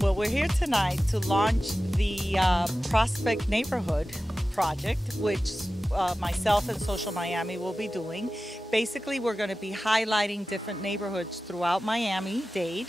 Well, we're here tonight to launch the uh, Prospect Neighborhood Project, which uh, myself and Social Miami will be doing. Basically, we're going to be highlighting different neighborhoods throughout Miami Dade.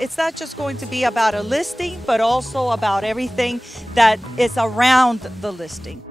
It's not just going to be about a listing, but also about everything that is around the listing.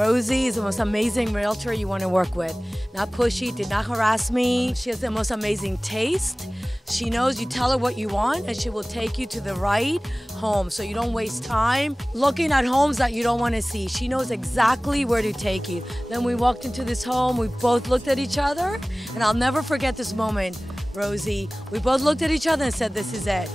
Rosy is the most amazing realtor you want to work with. Not pushy, did not harass me. She has the most amazing taste. She knows you tell her what you want and she will take you to the right home so you don't waste time looking at homes that you don't want to see. She knows exactly where to take you. Then we walked into this home, we both looked at each other, and I'll never forget this moment, Rosy. We both looked at each other and said, This is it.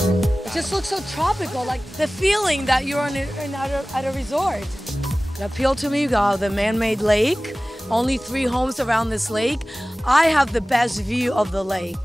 It just looks so tropical, like the feeling that you're a, at, a, at a resort. It appealed to me, uh, the man-made lake. Only three homes around this lake. I have the best view of the lake.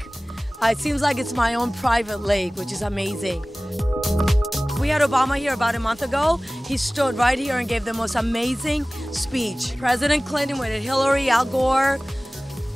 Uh, it seems like it's my own private lake, which is amazing. We had Obama here about a month ago. He stood right here and gave the most amazing speech. President Clinton with Hillary, Al Gore.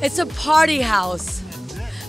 It's a party house,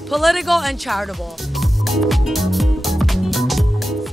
political and charitable.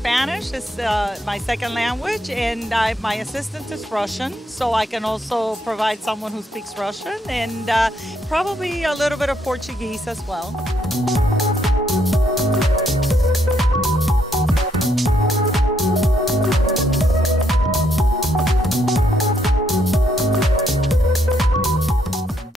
Spanish is uh, my second language, and I, my assistant is Russian, so I can also provide someone who speaks Russian, and uh, probably a little bit of Portuguese as well.